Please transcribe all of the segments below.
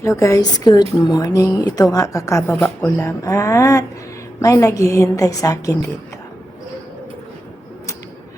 Hello guys, good morning. Ito nga kakababa ko lang at may naghihintay sa akin dito.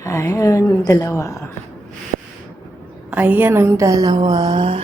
Ayun, dalawa. Ayan ang dalawa.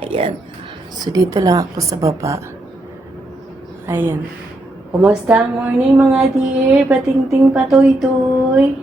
Ayan. So dito lang ako sa baba. Ayan. Kumusta ang morning mga dear? Patingting patoy-toy.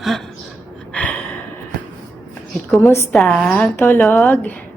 Kumusta? Ang tulog?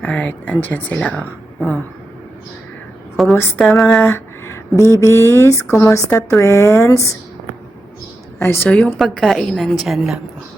Alright, andyan sila oh. oh. Kumusta mga bibis? Kumusta twins? Ay, so yung pagkain nandyan lang. oh.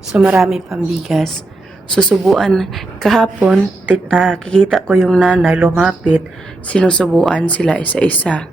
So marami pang bigas. Susubuan kahapon, nakikita ko yung nanay lumapit, sinusubuan sila isa-isa.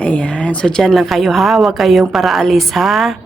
Ayan, so dyan lang kayo ha, huwag kayong para alis ha.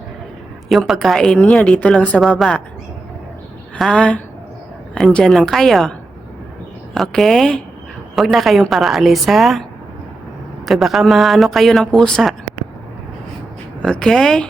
Yung pagkain niyo dito lang sa baba. Ha? Andyan lang kayo. Okay? Huwag na kayong para alis, ha? Kaya baka maano kayo ng pusa. Okay?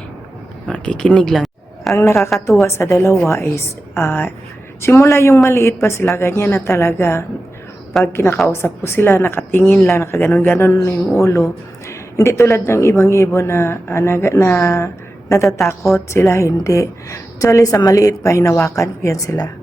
Makikinig lang. Ang nakakatuwa sa dalawa is, ah, simula yung maliit pa sila, ganyan na talaga. Pag kinakausap po sila, nakatingin lang, nakaganon-ganon na yung ulo. Hindi tulad ng ibang ibon na, ah, na, na natatakot sila, hindi. Actually, sa maliit pa, hinawakan ko yan sila.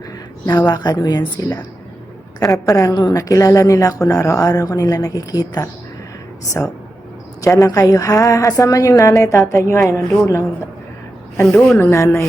Nahawakan ko yan sila. Kaya parang nakilala nila ako na araw-araw ko nila nakikita. So, dyan lang kayo ha. Asama yung nanay, tatay nyo ay nandoon lang. Nandoon ang nanay.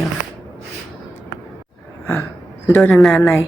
Ah, nandoon ang nanay.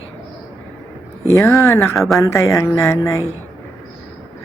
Yan, nakabantay ang nanay.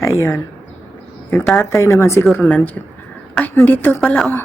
Ayun. Yung tatay naman siguro nandiyan. Ay, nandito pala oh.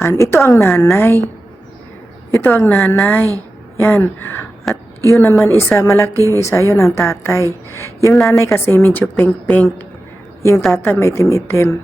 An, ito ang nanay. Ito ang nanay. Yan. Yun naman isa, malaki yung isa, yun ang tatay. Yung nanay kasi medyo pink-pink. Yung tatay may itim-itim.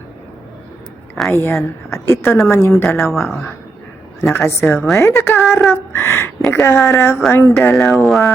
Ayan. At ito naman yung dalawa, oh. Nakazoom. Ay, nakaharap. Nakaharap ang dalawa.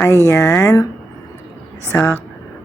Ayan. So,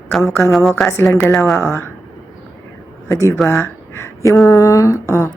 kamukha-kamukha silang dalawa, oh. O, diba? Yung, oh,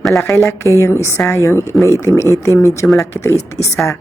malaki-laki yung isa, yung may itim-itim, medyo malaki to isa.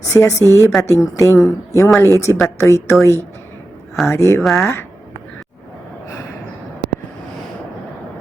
Siya si Batingting, yung maliit si Batoy-toy. O, di ba?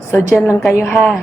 So, dyan lang kayo ha.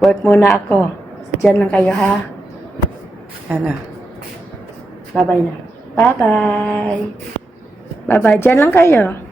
Work muna ako. Dyan lang kayo ha. Ano? Bye-bye na. Bye-bye. Bye-bye. Dyan lang kayo.